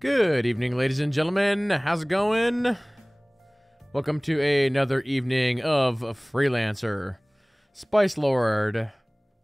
Good evening, ladies and gentlemen. How's it going? Welcome to another evening of Freelancer. Spice Lord,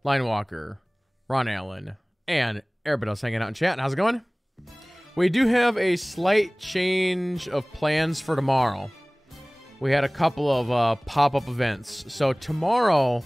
Linewalker, Ron Allen, and everybody hanging out in chat. How's it going? We do have a slight change of plans for tomorrow. We had a couple of uh, pop-up events. So tomorrow,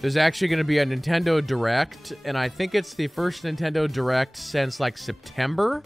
there's actually going to be a Nintendo Direct, and I think it's the first Nintendo Direct since like September.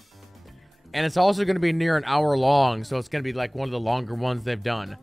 And it's also going to be near an hour long, so it's going to be like one of the longer ones they've done.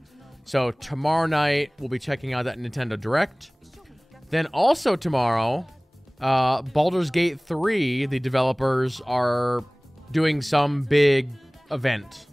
So tomorrow night, we'll be checking out that Nintendo Direct. Then also tomorrow, uh, Baldur's Gate 3, the developers are doing some big event.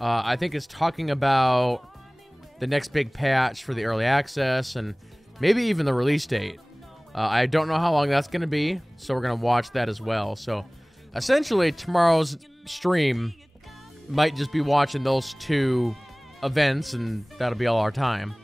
Uh, I think it's talking about the next big patch for the early access and maybe even the release date. Uh, I don't know how long that's going to be, so we're going to watch that as well. So essentially, tomorrow's stream might just be watching those two events, and that'll be all our time.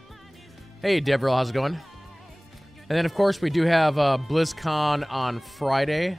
Hey, Devril, how's it going? And then, of course, we do have uh, BlizzCon on Friday.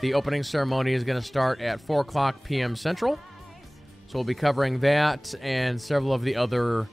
The opening ceremony is going to start at 4 o'clock p.m. Central. So we'll be covering that and several of the other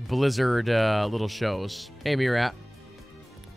Blizzard uh, little shows. Hey, Mirat.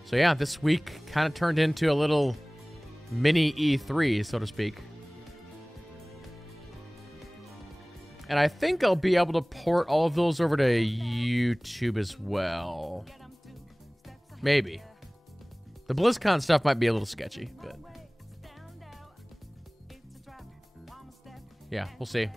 So yeah, this week kind of turned into a little mini E3, so to speak. And I think I'll be able to port all of those over to YouTube as well. Maybe. The BlizzCon stuff might be a little sketchy, but... Yeah, we'll see.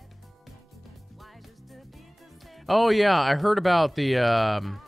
Oh, yeah, I heard about the... Um,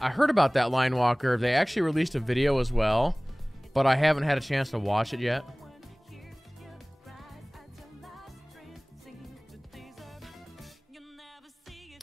I heard about that Line Walker. They actually released a video as well, but I haven't had a chance to watch it yet.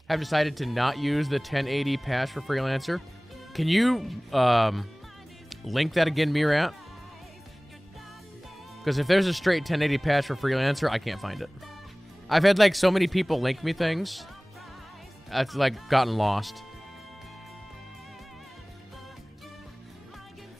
Have decided to not use the 1080 patch for Freelancer. Can you um, link that again, Mirat? Because if there's a straight 1080 patch for Freelancer, I can't find it. I've had like so many people link me things. That's like gotten lost.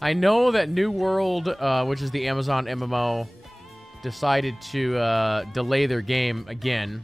I know that New World, uh, which is the Amazon MMO, decided to uh, delay their game again.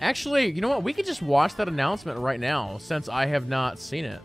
Actually, you know what? We could just watch that announcement right now since I have not seen it.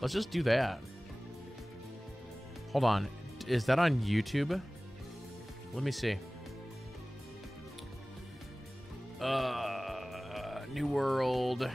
Let's just do that. Hold on. Is that on YouTube? Let me see. Uh, New World.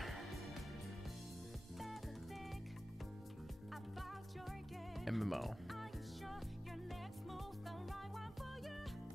MMO.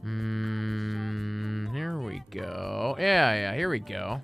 Hmm, here we go. Yeah, yeah, here we go.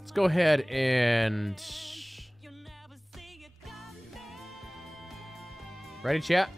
Let's go ahead and... Ready, chat?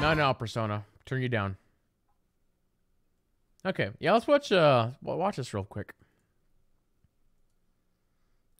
No, no, Persona. Turn you down. Okay, yeah, let's watch, uh, watch this real quick.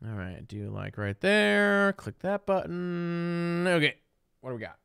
All right, do you like right there. Click that button. Okay, what do we got?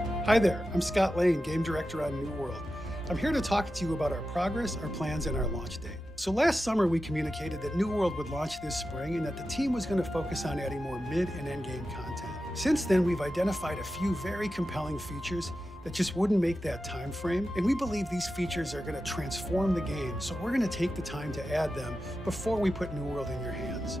Hi there, I'm Scot Lane, Game Director on New World. I'm here to talk to you about our progress, our plans, and our launch date. So last summer we communicated that New World would launch this spring and that the team was going to focus on adding more mid and end game content. Since then, we've identified a few very compelling features that just wouldn't make that time frame. And we believe these features are going to transform the game, so we're going to take the time to add them before we put New World in your hands.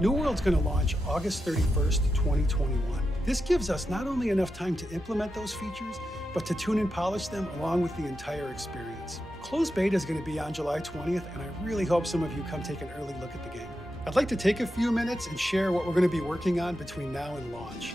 New World's going to launch August 31st, 2021. This gives us not only enough time to implement those features, but to tune and polish them along with the entire experience. Closed beta is going to be on July 20th, and I really hope some of you come take an early look at the game. I'd like to take a few minutes and share what we're going to be working on between now and launch.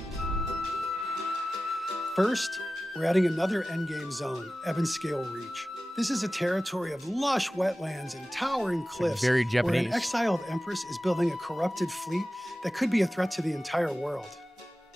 First, we're adding another endgame zone, Ebonscale Reach. This is a territory of lush wetlands and towering cliffs. Very Japanese. Where an exiled empress is building a corrupted fleet that could be a threat to the entire world.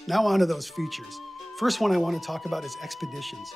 Now, on to those features. First one I want to talk about is expeditions.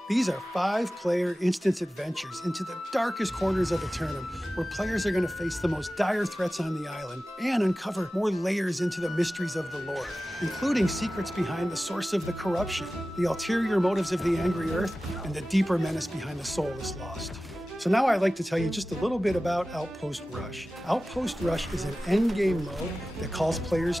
These are five player instance adventures into the darkest corners of Aeternum, where players are going to face the most dire threats on the island and uncover more layers into the mysteries of the lore, including secrets behind the source of the corruption, the ulterior motives of the angry earth, and the deeper menace behind the soulless lost. So now I'd like to tell you just a little bit about Outpost Rush. Outpost Rush is an endgame mode that calls players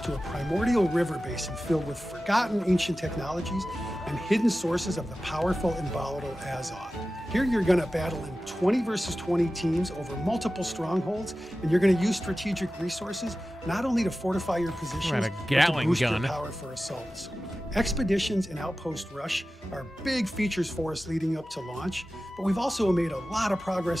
to a primordial river basin filled with forgotten ancient technologies and hidden sources of the powerful and volatile Azoth. Here you're going to battle in 20 versus 20 teams over multiple strongholds, and you're going to use strategic resources not only to fortify your positions, Right, but to boost gun. your power for assaults. Expeditions and Outpost Rush are big features for us leading up to launch, but we've also made a lot of progress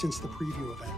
since the preview event.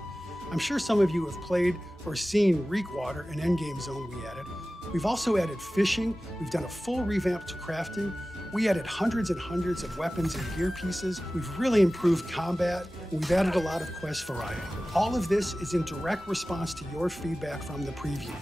I'm sure some of you have played or seen Reekwater, an endgame zone we added. We've also added fishing, we've done a full revamp to crafting, we added hundreds and hundreds of weapons and gear pieces, we've really improved combat, we've added a lot of quest variety. All of this is in direct response to your feedback from the preview.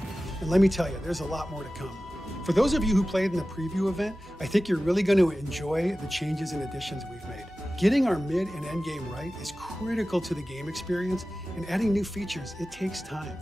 And let me tell you, there's a lot more to come. For those of you who played in the preview event, I think you're really going to enjoy the changes and additions we've made. Getting our mid and end game right is critical to the game experience, and adding new features, it takes time.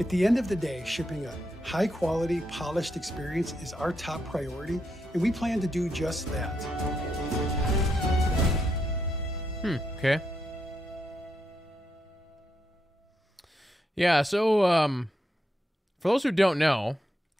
At the end of the day, shipping a high quality, polished experience is our top priority, and we plan to do just that. Hmm. Okay. Yeah. So, um, for those who don't know,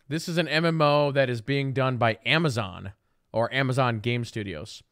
this is an MMO that is being done by Amazon or Amazon Game Studios.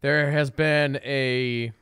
There has been a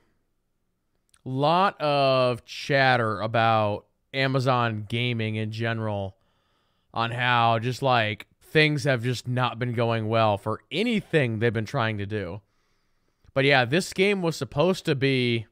lot of chatter about Amazon gaming in general on how just like things have just not been going well for anything they've been trying to do. But yeah, this game was supposed to be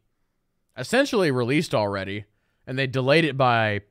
essentially released already, and they delayed it by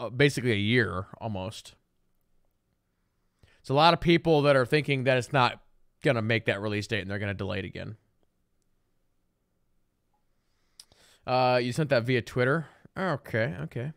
uh, basically a year almost. So a lot of people that are thinking that it's not going to make that release date and they're going to delay it again. Uh, you sent that via Twitter. Okay, okay.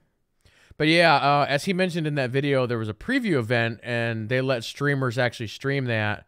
But yeah, uh, as he mentioned in that video, there was a preview event and they let streamers actually stream that.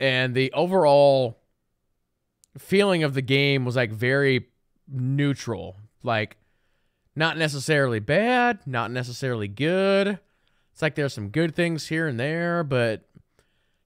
And the overall feeling of the game was like very neutral. Like, not necessarily bad, not necessarily good. It's like there's some good things here and there, but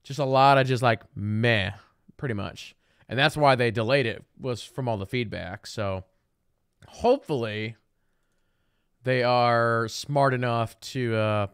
just a lot of just like meh, pretty much. And that's why they delayed it was from all the feedback. So hopefully they are smart enough to uh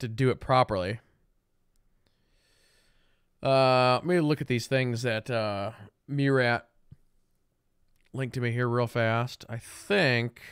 to, do it properly. Uh let me look at these things that uh Murat linked to me here real fast. I think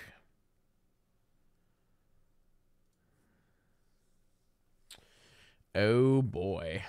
Oh boy.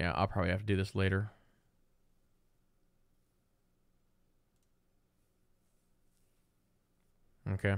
Yeah, I'll probably have to do this later. Okay.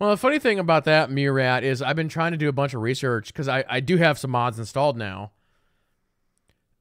Well, the funny thing about that, Murat, is I've been trying to do a bunch of research because I, I do have some mods installed now.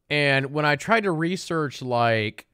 And when I tried to research like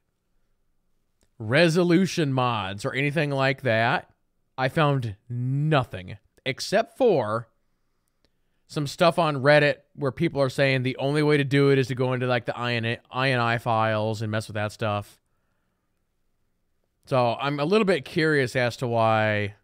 resolution mods or anything like that, I found nothing except for some stuff on Reddit where people are saying the only way to do it is to go into like the INI, INI files and mess with that stuff. So I'm a little bit curious as to why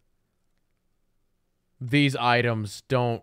these items don't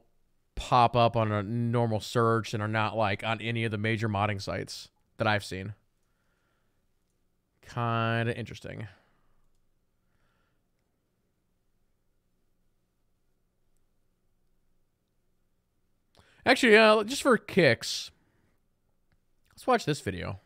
pop up on a normal search and are not like on any of the major modding sites that I've seen. Kind of interesting. Actually, uh, just for kicks, let's watch this video.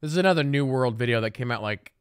This is another New World video that came out like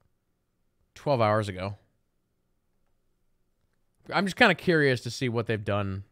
12 hours ago. I'm just kind of curious to see what they've done.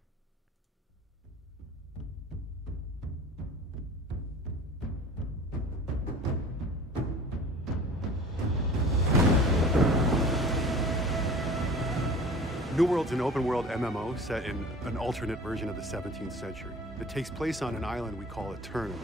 New World's an open world MMO set in an alternate version of the 17th century. It takes place on an island we call Aeternum.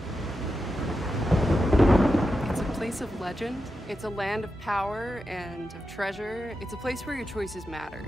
It's a place of legend. It's a land of power and of treasure. It's a place where your choices matter.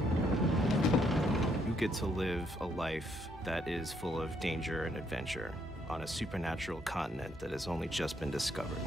You get to live a life that is full of danger and adventure on a supernatural continent that has only just been discovered.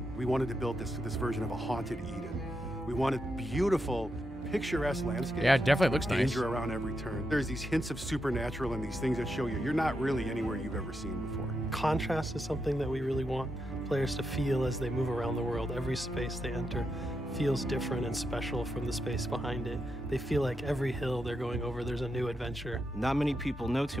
We wanted to build this, this version of a haunted Eden. We wanted beautiful picturesque landscape. Yeah, it definitely looks nice. Danger around every turn. There's these hints of supernatural and these things that show you you're not really anywhere you've ever seen before. Contrast is something that we really want players to feel as they move around the world. Every space they enter feels different and special from the space behind it. They feel like every hill they're going over, there's a new adventure. Not many people know too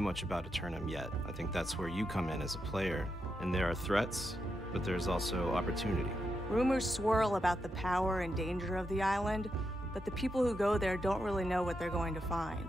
much about Aeternum yet. I think that's where you come in as a player. And there are threats, but there's also opportunity. Rumors swirl about the power and danger of the island, but the people who go there don't really know what they're going to find.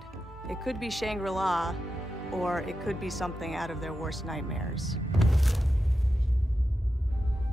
It could be Shangri La, or it could be something out of their worst nightmares.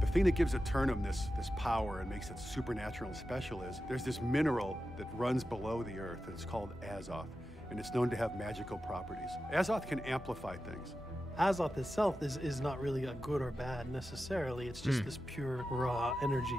The thing that gives Aeternum this, this power and makes it supernatural and special is there's this mineral that runs below the earth. and It's called Azoth, and it's known to have magical properties. Azoth can amplify things. Azoth itself is, is not really a good or bad necessarily. It's just hmm. this pure, raw energy.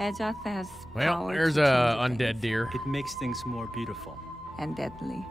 Azoth has Well, there's to a change undead deer. It makes things more beautiful. and deadly.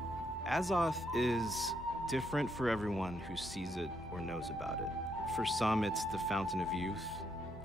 Azoth is different for everyone who sees it or knows about it. For some, it's the Fountain of Youth.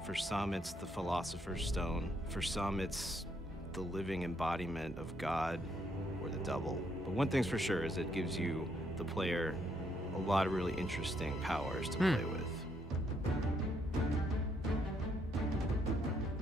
For some, it's the Philosopher's Stone. For some, it's the living embodiment of God or the Devil. But one thing's for sure is it gives you, the player, a lot of really interesting powers to hmm. play with.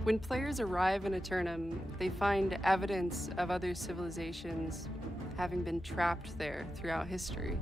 When players arrive in Aeternum, they find evidence of other civilizations having been trapped there throughout history.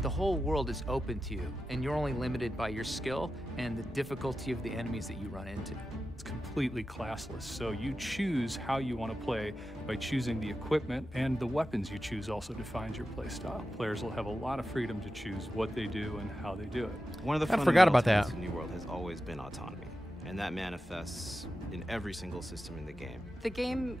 The whole world is open to you, and you're only limited by your skill and the difficulty of the enemies that you run into. It's completely classless. So you choose how you want to play by choosing the equipment, and the weapons you choose also defines your play style. Players will have a lot of freedom to choose what they do and how they do it. One of the I forgot about that. tenets New World has always been autonomy, and that manifests in every single system in the game. The game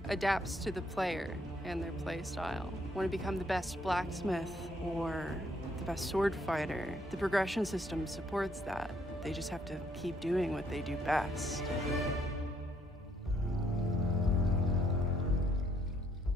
adapts to the player and their play style. Want to become the best blacksmith or the best sword fighter? The progression system supports that. They just have to keep doing what they do best.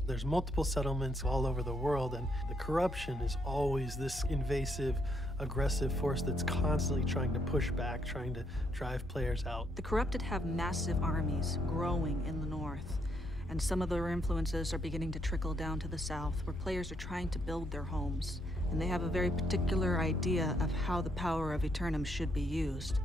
There's multiple settlements all over the world, and the corruption is always this invasive, aggressive force that's constantly trying to push back, trying to drive players out. The corrupted have massive armies growing in the north, and some of their influences are beginning to trickle down to the south, where players are trying to build their homes. And they have a very particular idea of how the power of Aeternum should be used.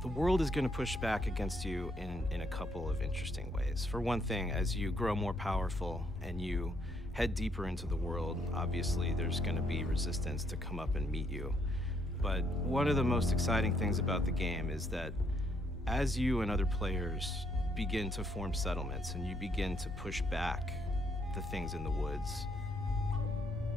The world is going to push back against you in, in a couple of interesting ways. For one thing, as you grow more powerful and you head deeper into the world, obviously there's going to be resistance to come up and meet you. But one of the most exciting things about the game is that as you and other players begin to form settlements and you begin to push back the things in the woods,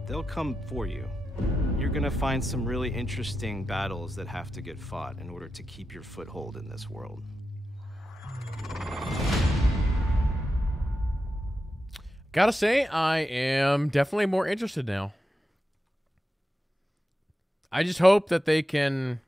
they'll come for you. You're gonna find some really interesting battles that have to get fought in order to keep your foothold in this world. Gotta say, I am definitely more interested now. I just hope that they can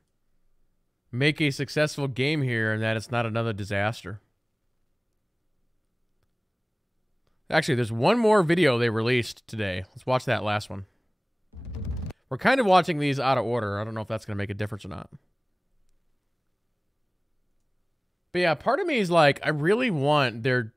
make a successful game here and that it's not another disaster. Actually, there's one more video they released today. Let's watch that last one. We're kind of watching these out of order. I don't know if that's going to make a difference or not. But yeah, part of me is like, I really want there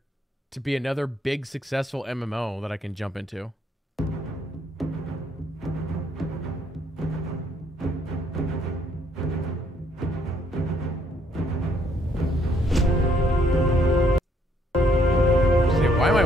to be another big successful MMO that I can jump into.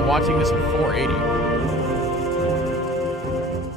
Say, why am watching this in 480?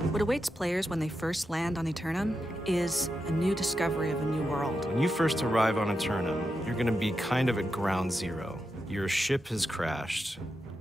What awaits players when they first land on Aeternum is a new discovery of a new world. When you first arrive on Aeternum, you're gonna be kind of at ground zero. Your ship has crashed.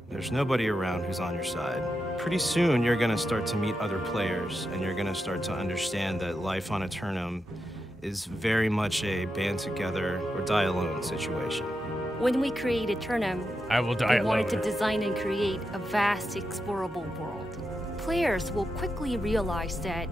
There's nobody around who's on your side. Pretty soon, you're gonna start to meet other players, and you're gonna start to understand that life on Aeternum is very much a band together or die alone situation. When we created Aeternum, I will die we wanted alone. to design and create a vast, explorable world. Players will quickly realize that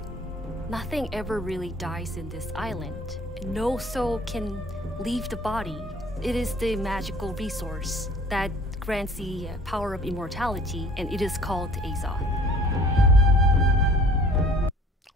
nothing ever really dies in this island. No soul can leave the body. It is the magical resource that grants the power of immortality, and it is called Azoth.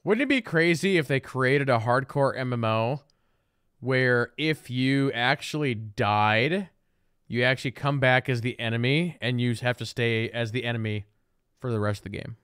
Wouldn't it be crazy if they created a hardcore MMO where if you actually died, you actually come back as the enemy and you have to stay as the enemy for the rest of the game.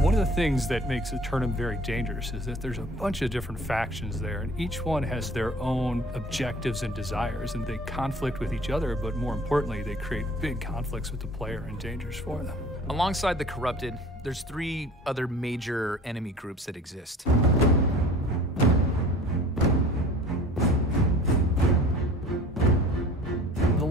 One of the things that makes Aeternum very dangerous is that there's a bunch of different factions there, and each one has their own objectives and desires, and they conflict with each other, but more importantly, they create big conflicts with the player and dangers for them. Alongside the corrupted, there's three other major enemy groups that exist.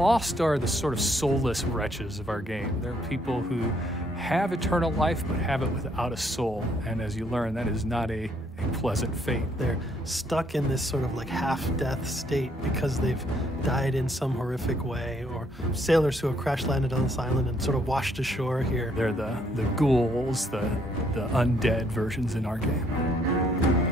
Lost are the sort of soulless wretches of our game. They're people who have eternal life but have it without a soul. And as you learn, that is not a, a pleasant fate. They're stuck in this sort of like half death state because they've died in some horrific way, or sailors who have crash landed on this island and sort of washed ashore here. They're the, the ghouls, the, the undead versions in our game.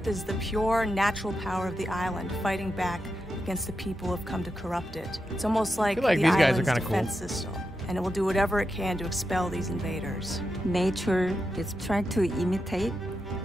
Earth is the pure, natural power of the island fighting back against the people who have come to corrupt it. It's almost like, feel like the these guys are island's kinda cool. defense system, and it will do whatever it can to expel these invaders. Nature is trying to imitate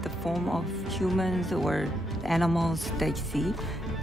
the form of humans or animals they see.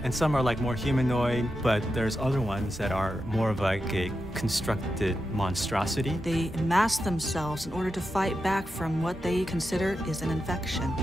And some are like more humanoid, but there's other ones that are more of like a constructed monstrosity. They mask themselves in order to fight back from what they consider is an infection.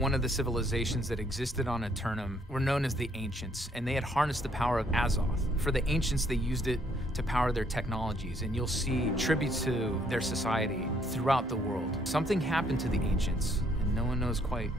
One of the civilizations that existed on Aeternum were known as the Ancients, and they had harnessed the power of Azoth. For the Ancients, they used it to power their technologies, and you'll see tributes to their society throughout the world. Something happened to the Ancients, and no one knows quite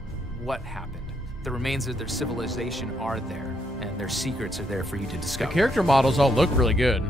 what happened. The remains of their civilization are there, and their secrets are there for you to discover. The character models all look really good.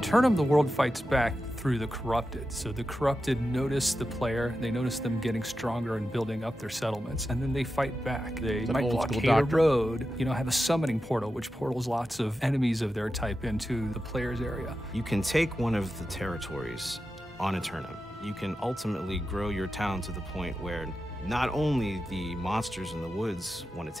Aeternum, the world fights back through the corrupted. So the corrupted notice the player, they notice them getting stronger and building up their settlements, and then they fight back. They might blockade a road, you know, have a summoning portal, which portals lots of enemies of their type into the player's area. You can take one of the territories on Aeternum. You can ultimately grow your town to the point where not only the monsters in the woods want to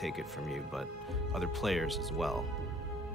take it from you, but other players as well.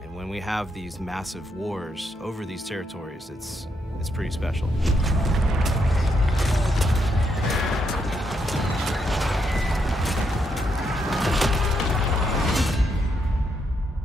And when we have these massive wars over these territories, it's it's pretty special.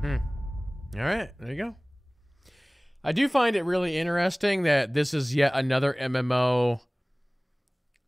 Hmm. All right, there you go. I do find it really interesting that this is yet another MMO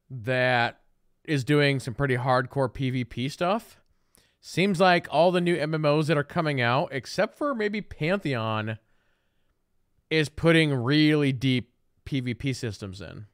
that is doing some pretty hardcore PvP stuff. Seems like all the new MMOs that are coming out, except for maybe Pantheon, is putting really deep PvP systems in.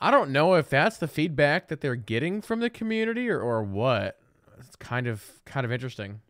I don't know if that's the feedback that they're getting from the community or, or what. It's kind of kind of interesting.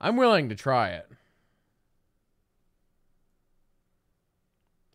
I'm willing to try it.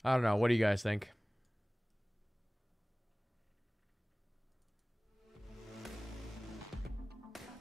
I don't know. What do you guys think?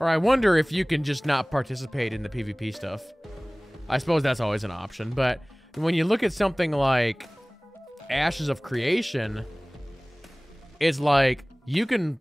Or I wonder if you can just not participate in the PvP stuff. I suppose that's always an option, but when you look at something like Ashes of Creation, it's like you can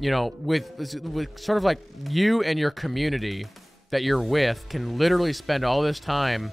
you know, with with sort of like you and your community that you're with can literally spend all this time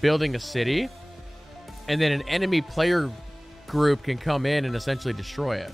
building a city, and then an enemy player group can come in and essentially destroy it.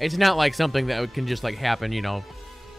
It's not like something that can just like happen, you know,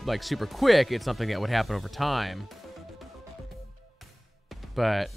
like super quick. It's something that would happen over time. But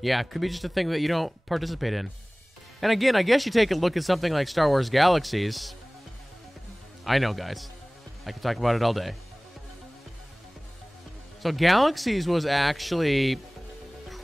yeah, it could be just a thing that you don't participate in. And again, I guess you take a look at something like Star Wars Galaxies. I know, guys. I could talk about it all day. So Galaxies was actually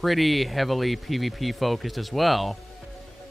pretty heavily PvP focused as well.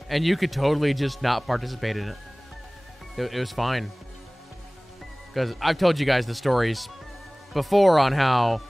And you could totally just not participate in it. It, it was fine. Because I've told you guys the stories before on how,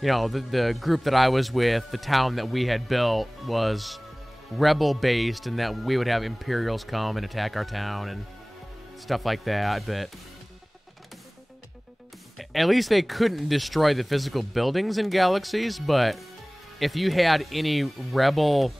you know, the, the group that I was with, the town that we had built was rebel based and that we would have Imperials come and attack our town and stuff like that. But at least they couldn't destroy the physical buildings in galaxies. But if you had any rebel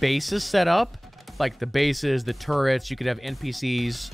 bases set up, like the bases, the turrets, you could have NPCs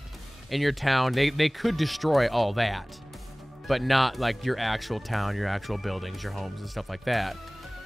in your town. They they could destroy all that, but not like your actual town, your actual buildings, your homes and stuff like that.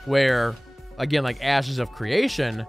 Where again, like Ashes of Creation,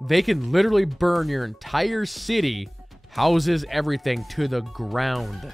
they can literally burn your entire city, houses, everything to the ground.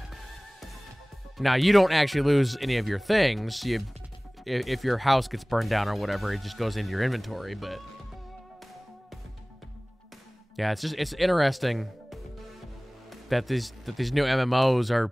Now, you don't actually lose any of your things. You if, your house gets burned down or whatever, it just goes into your inventory, but yeah, it's just it's interesting that these that these new MMOs are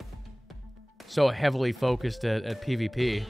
so heavily focused at, at PvP.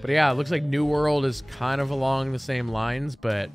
But yeah, it looks like New World is kind of along the same lines, but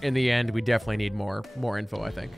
in the end, we definitely need more more info, I think.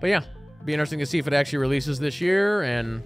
But yeah, be interesting to see if it actually releases this year, and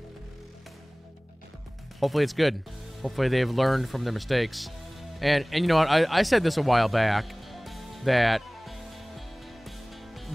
hopefully it's good. Hopefully they've learned from their mistakes. And and you know what? I, I said this a while back that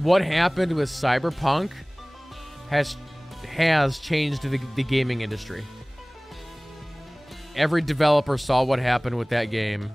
what happened with Cyberpunk has has changed the, the gaming industry every developer saw what happened with that game.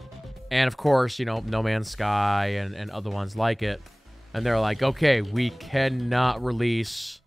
And of course, you know, No Man's Sky and, and other ones like it. And they're like, okay, we cannot release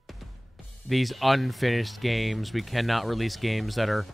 these unfinished games. We cannot release games that are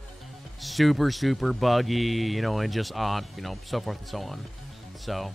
super, super buggy, you know, and just on, you know, so forth and so on. So,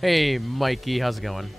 hey, Mikey, how's it going?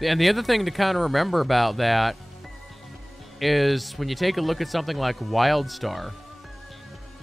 And the other thing to kind of remember about that is when you take a look at something like WildStar.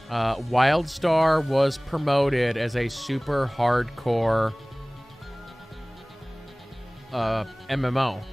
Uh, WildStar was promoted as a super hardcore uh, MMO,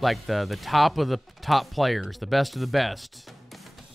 like the the top of the top players, the best of the best,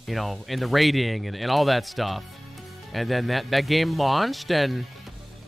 you know, in the rating and, and all that stuff. And then that that game launched and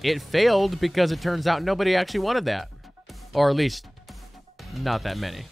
it failed because it turns out nobody actually wanted that, or at least not that many.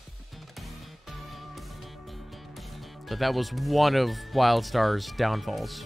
But that was one of WildStar's downfalls.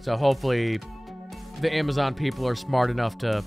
So hopefully the Amazon people are smart enough to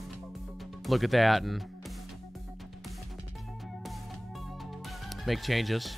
look at that and make changes.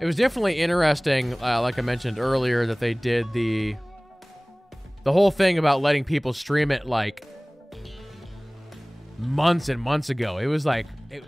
It was definitely interesting, uh, like I mentioned earlier, that they did the the whole thing about letting people stream it like months and months ago. It was like it,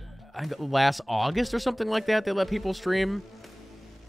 last August or something like that. They let people stream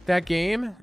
that game,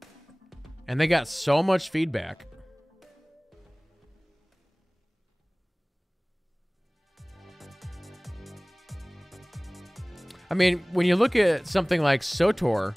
and they got so much feedback. I mean, when you look at something like SWTOR,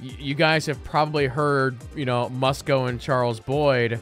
you guys have probably heard, you know, Musco and Charles Boyd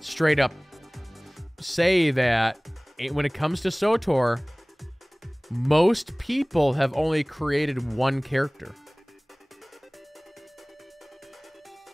straight up say that when it comes to SWTOR, most people have only created one character.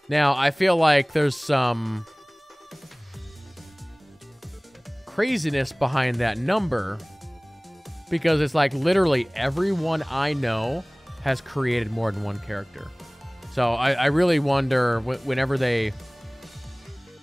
Now, I feel like there's some craziness behind that number because it's like literally everyone I know has created more than one character. So I, I really wonder whenever they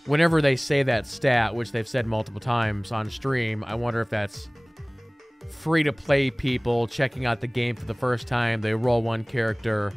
whenever they say that stat, which they've said multiple times on stream, I wonder if that's free to play people checking out the game for the first time. They roll one character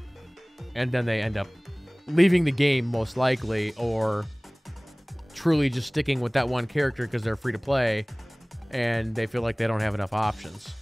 and then they end up leaving the game most likely or truly just sticking with that one character because they're free to play and they feel like they don't have enough options.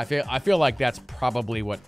I feel I feel like that's probably what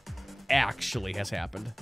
actually has happened.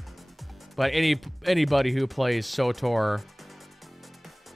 But any anybody who plays SWTOR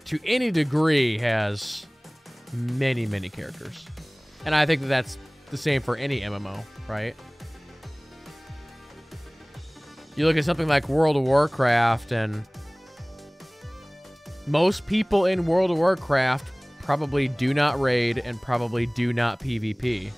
to any degree has many, many characters. And I think that that's the same for any MMO, right? You look at something like World of Warcraft, and most people in World of Warcraft probably do not raid and probably do not PvP.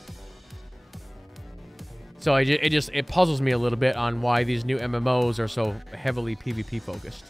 So it just it puzzles me a little bit on why these new MMOs are so heavily PvP focused.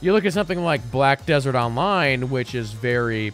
You look at something like Black Desert Online, which is very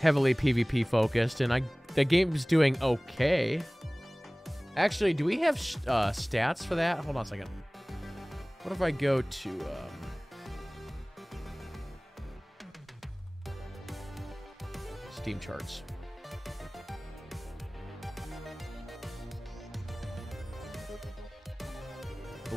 heavily PvP focused, and I the game's doing okay. Actually, do we have uh, stats for that? Hold on a second. What if I go to... Um, Steam charts.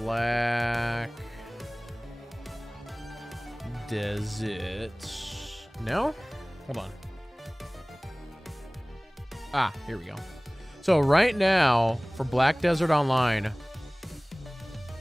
Black Desert. No? Hold on. Ah, here we go. So right now, for Black Desert Online,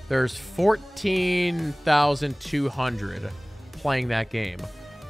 there's 14,200 playing that game.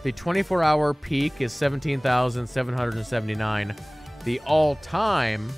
The 24-hour peak is 17,779. The all-time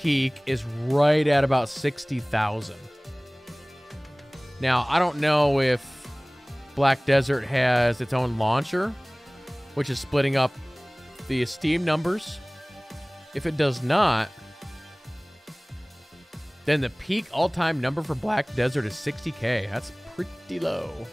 peak is right at about 60,000. Now, I don't know if Black Desert has its own launcher, which is splitting up the Steam numbers. If it does not, then the peak all-time number for Black Desert is 60k. That's pretty low.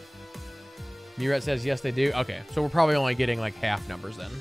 Muret says yes, they do. Okay, so we're probably only getting like half numbers then.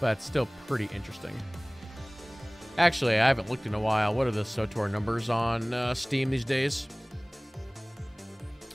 But still pretty interesting. Actually, I haven't looked in a while. What are the SWTOR numbers on uh, Steam these days?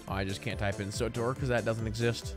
I just can't type in SWTOR because that doesn't exist.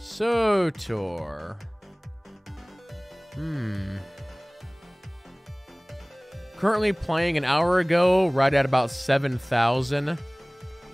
SWTOR. Hmm. Currently playing an hour ago, right at about 7,000.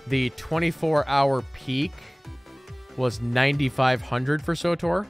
The 24 hour peak was 9,500 for SWTOR.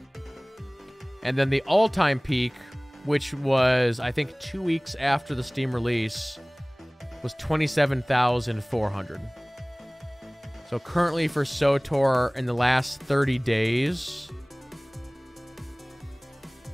And then the all time peak, which was, I think, two weeks after the Steam release, was 27,400. So currently for SWTOR in the last 30 days,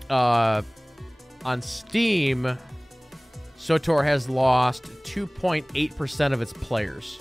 uh, on Steam, SWTOR has lost 2.8% of its players.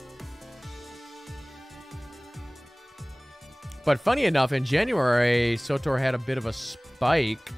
But funny enough, in January, SWTOR had a bit of a spike,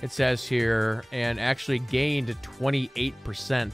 it says here, and actually gained 28%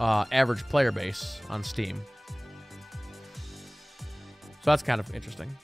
uh, average player base on Steam. So that's kind of interesting.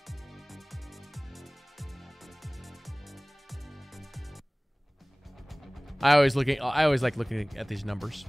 I always looking I always like looking at these numbers.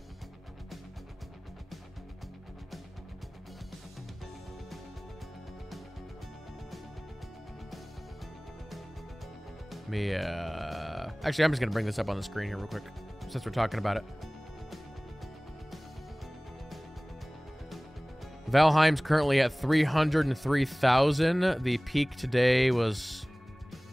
Me uh actually I'm just gonna bring this up on the screen here real quick since we're talking about it. Valheim's currently at 303,000. The peak today was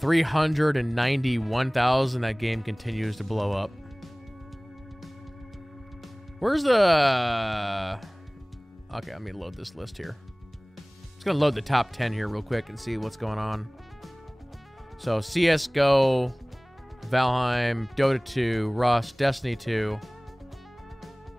391,000. That game continues to blow up. Where's the... Okay, let me load this list here. Just going to load the top 10 here real quick and see what's going on. So, CSGO, Valheim, Dota 2, Rust, Destiny 2,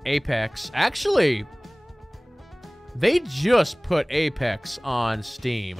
Apex. Actually, they just put Apex on Steam,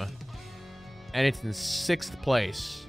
and it's in sixth place.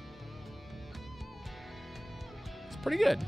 It's pretty good.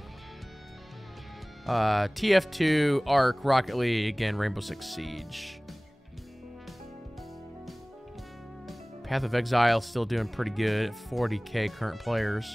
Uh, TF2, Ark, Rocket League, again, Rainbow Six Siege. Path of Exile still doing pretty good 40k current players.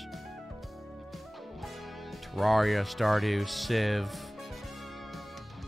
Terraria, Stardew, Civ,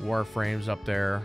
Warframe's up there.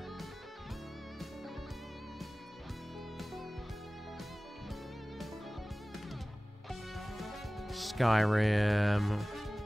Skyrim.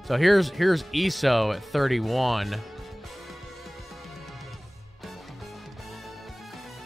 So here's here's ESO at 31.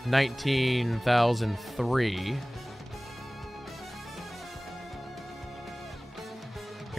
19,003.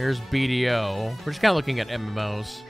Here's BDO. We're just kind of looking at MMOs.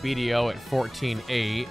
BDO at 14.8.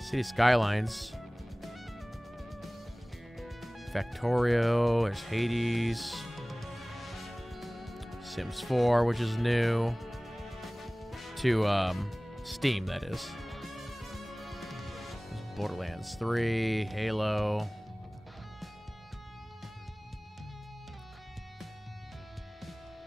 City Skylines. Factorio, there's Hades. Sims 4, which is new. To um, Steam, that is. Borderlands 3, Halo.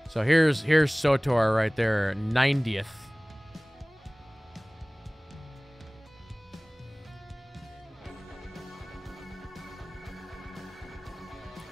So here's here's SWTOR right there, 90th.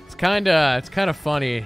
It's kind of it's kind of funny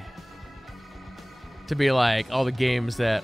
to be like all the games that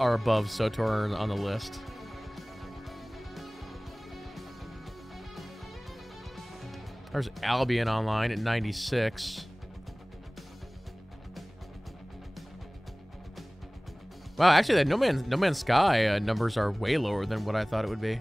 are above SWTOR on the list. There's Albion Online at 96. Wow, actually, that No Man's No Man's Sky uh, numbers are way lower than what I thought it would be.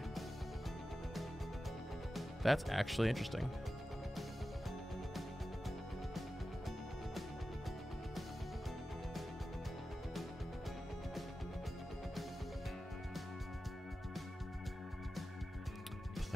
That's actually interesting.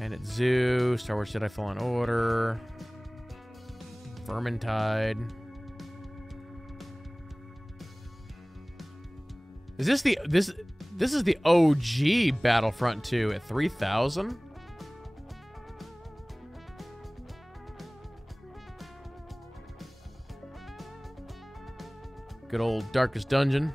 Planet Zoo, Star Wars Jedi Fallen Order, Vermintide. Is this the this this is the OG Battlefront 2 at 3000? Good old Darkest Dungeon.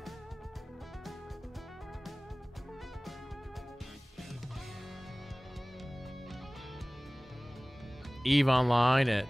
Eve Online at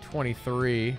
23.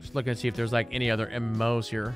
Just looking to see if there's like any other MMOs here.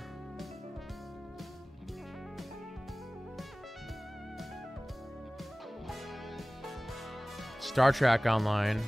Star Trek Online.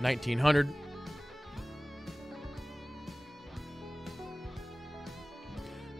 1900.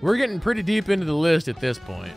We're getting pretty deep into the list at this point.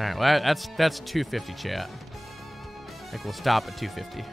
All right, well that's that's 250 chat. I think we'll stop at 250.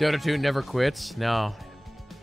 Dota 2 never quits. No.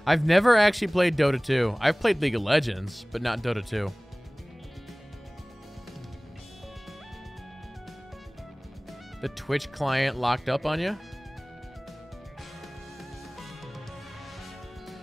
I've never actually played Dota 2. I've played League of Legends, but not Dota 2. The Twitch client locked up on you?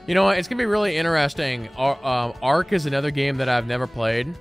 You know what? It's going to be really interesting. Um, Ark is another game that I've never played.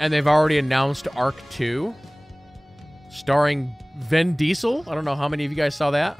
And they've already announced Ark 2. Starring Vin Diesel. I don't know how many of you guys saw that.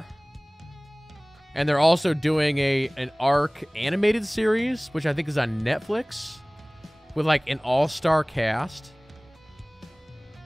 And they're also doing a an Ark animated series, which I think is on Netflix. With like an all-star cast.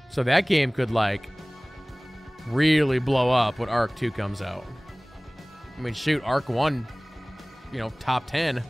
So that game could like really blow up when Ark 2 comes out. I mean, shoot, Ark 1 you know, top 10.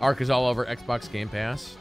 Ark is all over Xbox Game Pass.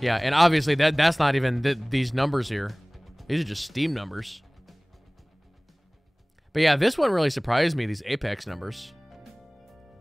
Yeah, and obviously that that's not even th these numbers here. These are just Steam numbers. But yeah, this one really surprised me, these Apex numbers.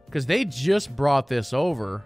Because they just brought this over.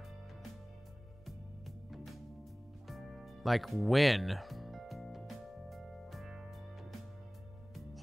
Like when?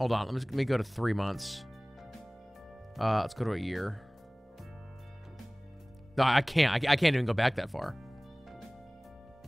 Hold on. Let me, let me go to three months. Uh, let's go to a year. No, I can't. I, I can't even go back that far.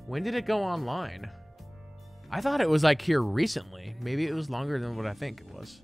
When did it go online? I thought it was like here recently. Maybe it was longer than what I think it was.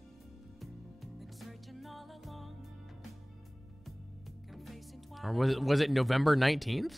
Or was it was it November 19th?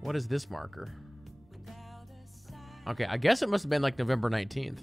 What is this marker? Okay, I guess it must have been like November 19th.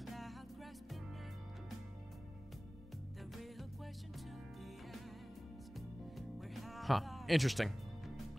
Interesting.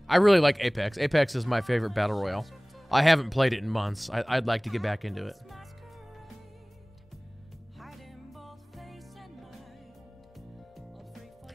I really like Apex. Apex is my favorite battle royale. I haven't played it in months. I, would like to get back into it.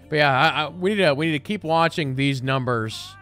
But yeah, I, I, we need to we need to keep watching these numbers.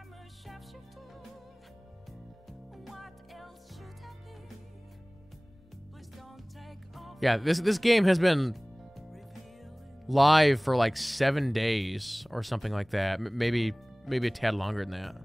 Yeah, this this game has been live for like seven days or something like that. Maybe maybe a tad longer than that.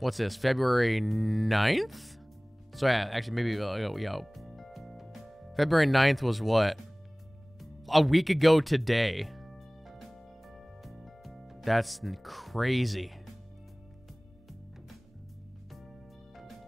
What's this? February 9th? So yeah, actually maybe uh, yeah. February 9th was what? A week ago today. That's crazy.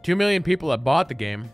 2 million people have bought the game.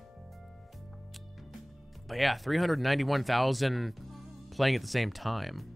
But yeah, 391,000 playing at the same time.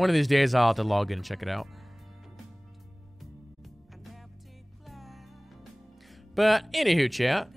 One of these days, I'll have to log in and check it out. But anywho, chat,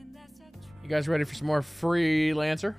you guys ready for some more freelancer?